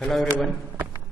Hello everyone,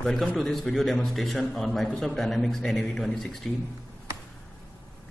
welcome to this video demonstration on Microsoft Dynamics NAV 2016.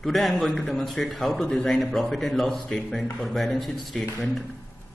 Today I am going to demonstrate how to design a profit and loss statement or balance sheet statement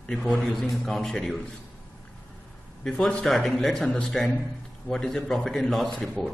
report using account schedules. Before starting, let's understand what is a profit and loss report.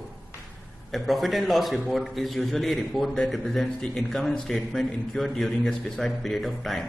A profit and loss report is usually a report that represents the income and statement incurred during a specified period of time.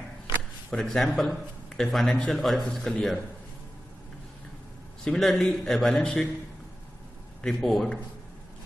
For example, a financial or a fiscal year. Similarly, a balance sheet report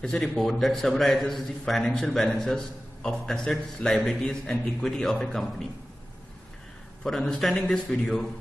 is a report that summarizes the financial balances of assets, liabilities and equity of a company. For understanding this video,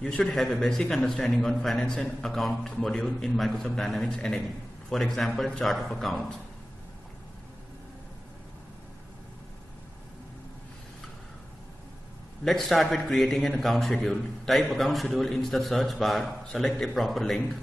you should have a basic understanding on finance and account module in Microsoft Dynamics NAV. For example, chart of accounts. Let's start with creating an account schedule. Type account schedule in the search bar, select a proper link.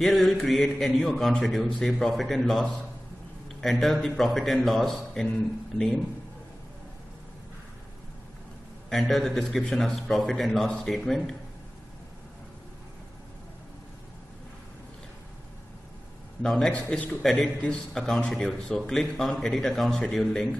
Here we will create a new account schedule, say profit and loss. Enter the profit and loss in name. Enter the description as profit and loss statement. Now next is to edit this account schedule. So click on edit account schedule link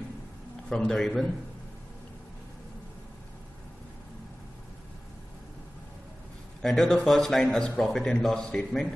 from the ribbon. Enter the first line as profit and loss statement.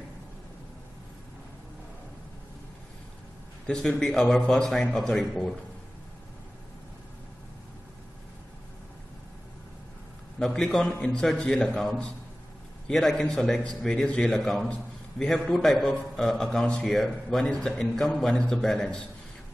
This will be our first line of the report. Now click on insert GL accounts. Here I can select various GL accounts we have two type of uh, accounts here. One is the income one is the balance.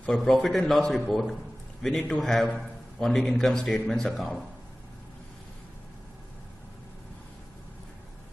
For profit and loss report we need to have only income statements account.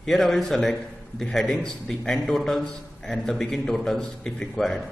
Here I will select the headings the end totals and the begin totals if required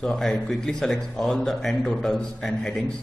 So I quickly select all the end totals and headings.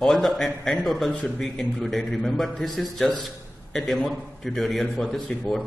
All the end totals should be included. Remember this is just a demo tutorial for this report.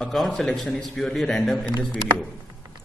Account selection is purely random in this video.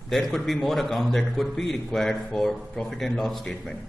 There could be more accounts that could be required for profit and loss statement.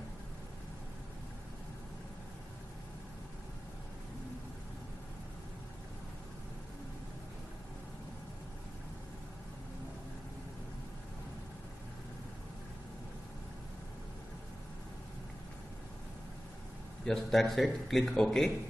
Just that's it. Click OK.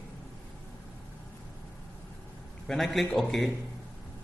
When I click OK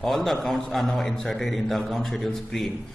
all the accounts are now inserted in the account schedule screen.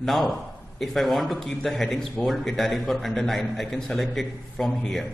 Now if I want to keep the headings bold italic or underline I can select it from here.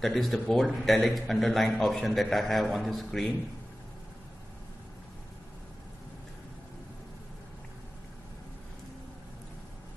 That is the bold italic underline option that I have on the screen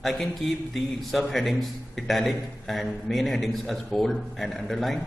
I can keep the subheadings italic and main headings as bold and underline.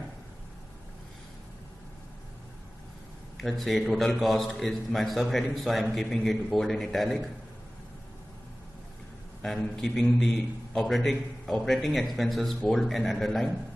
Let's say total cost is my subheading so I am keeping it bold and italic and keeping the operating operating expenses bold and underline.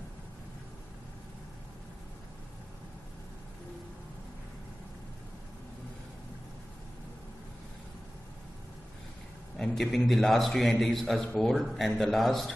I'm keeping the last three entities as bold and the last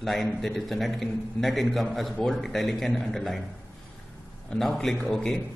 line that is the net, in, net income as bold, italic and underline. And now click OK.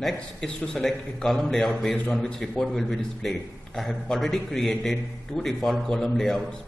Next is to select a column layout based on which report will be displayed. I have already created two default column layouts.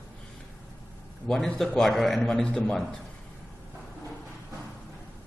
One is the quarter and one is the month.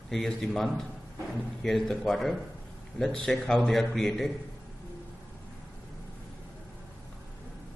Here is the month and here is the quarter. Let's check how they are created.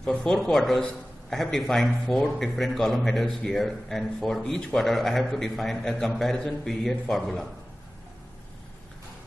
For four quarters, I have defined four different column headers here and for each quarter I have to define a comparison period formula.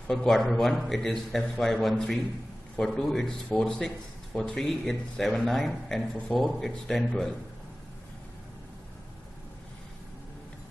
For quarter 1 it is FY13, for 2 it's 46, for 3 it's 79 and for 4 it's 1012.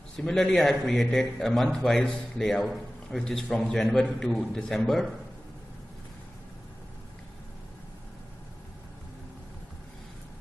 Similarly I have created a month wise layout which is from January to December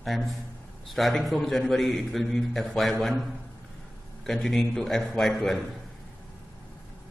and starting from January it will be FY1 continuing to FY12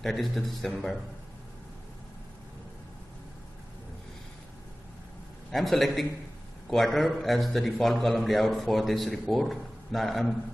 that is the December. I'm selecting quarter as the default column layout for this report. Now I'm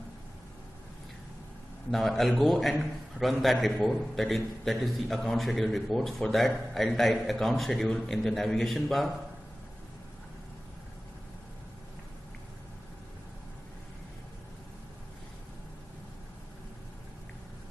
now I'll go and run that report. That is that is the account schedule reports for that I'll type account schedule in the navigation bar.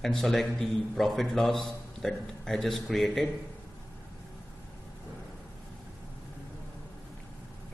And select the profit loss that I just created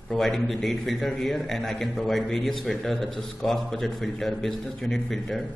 providing the date filter here and I can provide various filters such as cost budget filter, business unit filter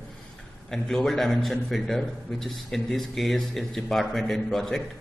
and global dimension filter which is in this case is department and project.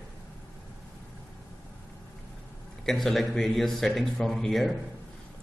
I can select various settings from here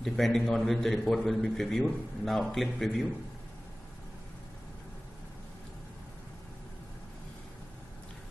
depending on which the report will be previewed. Now click preview.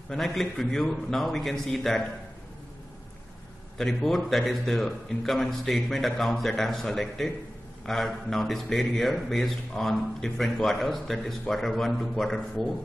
When I click preview now we can see that the report that is the income and statement accounts that I have selected are now displayed here based on different quarters that is quarter 1 to quarter 4.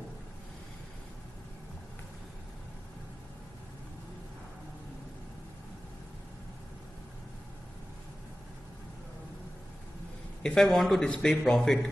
If I want to display profit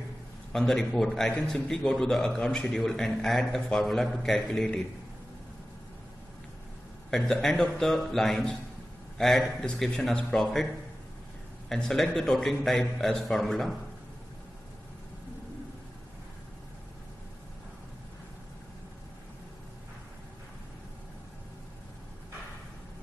on the report, I can simply go to the account schedule and add a formula to calculate it. At the end of the lines, add description as profit and select the totaling type as formula.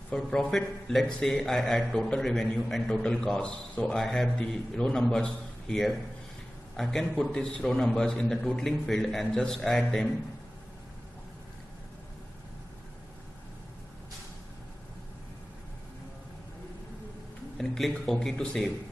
For profit, let's say I add total revenue and total cost. So I have the row numbers here. I can put these row numbers in the totaling field and just add them and click OK to save.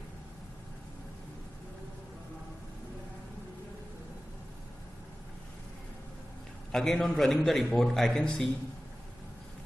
Again on running the report I can see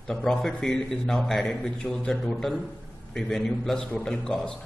the profit field is now added which shows the total revenue plus total cost.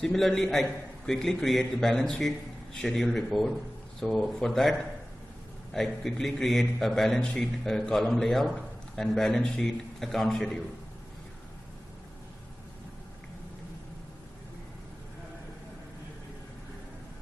Similarly, I quickly create the balance sheet schedule report. So for that, I quickly create a balance sheet uh, column layout and balance sheet account schedule.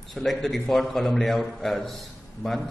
Select the default column layout as month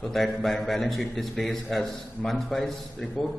so that my balance sheet displays as month wise report.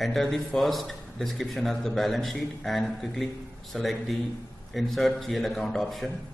Enter the first description as the balance sheet and quickly select the insert GL account option.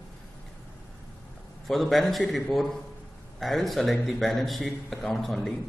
For the balance sheet report, I will select the balance sheet accounts only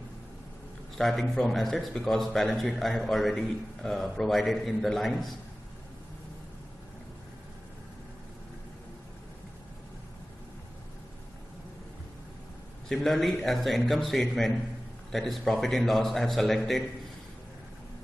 starting from assets because balance sheet I have already uh, provided in the lines. Similarly, as the income statement that is profit and loss, I have selected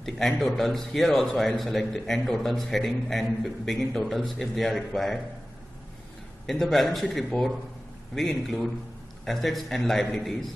the end totals. Here also I will select the end totals heading and begin totals if they are required. In the balance sheet report, we include assets and liabilities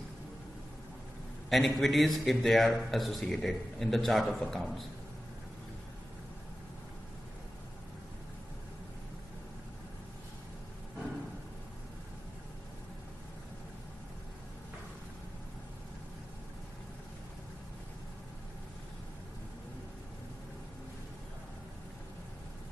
and equities if they are associated in the chart of accounts.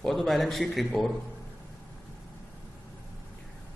For the balance sheet report,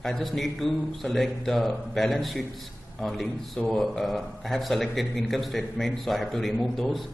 I just need to select the balance sheets only. So uh, I have selected income statement, so I have to remove those.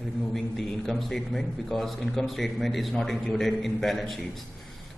Removing the income statement because income statement is not included in balance sheets.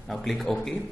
Now click OK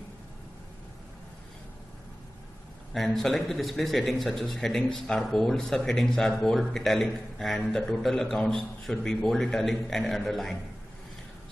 and select the display settings such as headings are bold, subheadings are bold, italic and the total accounts should be bold, italic and underlined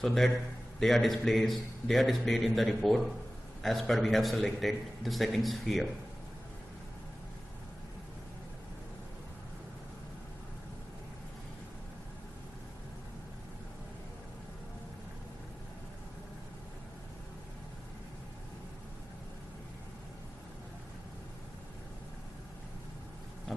so that they are displays they are displayed in the report as per we have selected the settings here.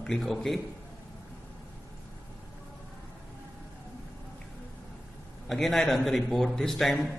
Click OK. Again I run the report. This time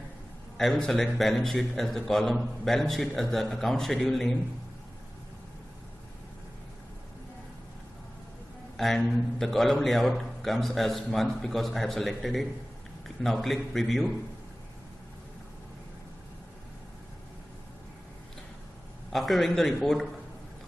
I will select balance sheet as the column, balance sheet as the account schedule name and the column layout comes as month because I have selected it. Now click preview. After running the report,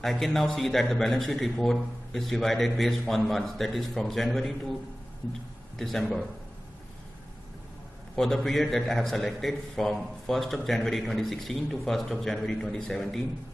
I can now see that the balance sheet report is divided based on months that is from January to December. For the period that I have selected from 1st of January 2016 to 1st of January 2017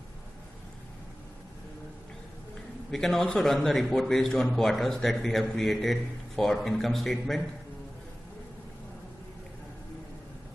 we can also run the report based on quarters that we have created for income statement.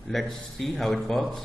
Let's see how it works.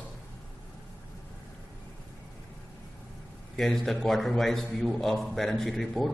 Here is the quarter wise view of balance sheet report.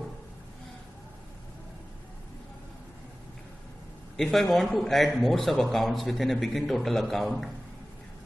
If I want to add more sub accounts within a begin total account,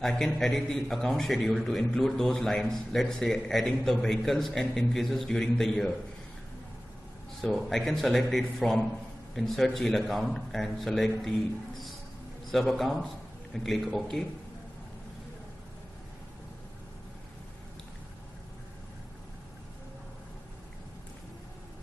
I can edit the account schedule to include those lines, let's say adding the vehicles and increases during the year. So I can select it from insert GL account and select the sub accounts and click OK.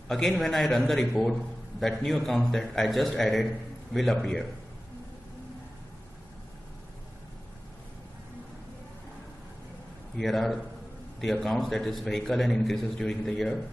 Again when I run the report that new account that I just added will appear. Here are the accounts that is vehicle and increases during the year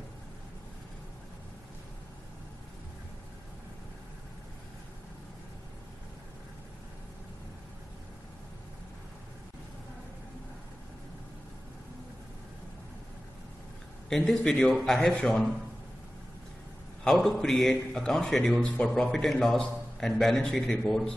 In this video, I have shown how to create account schedules for profit and loss and balance sheet reports,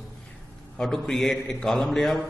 how to create a column layout,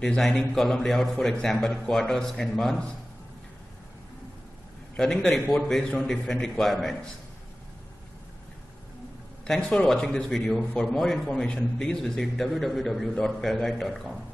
designing column layout for example quarters and months, running the report based on different requirements. Thanks for watching this video. For more information, please visit www.paragyte.com.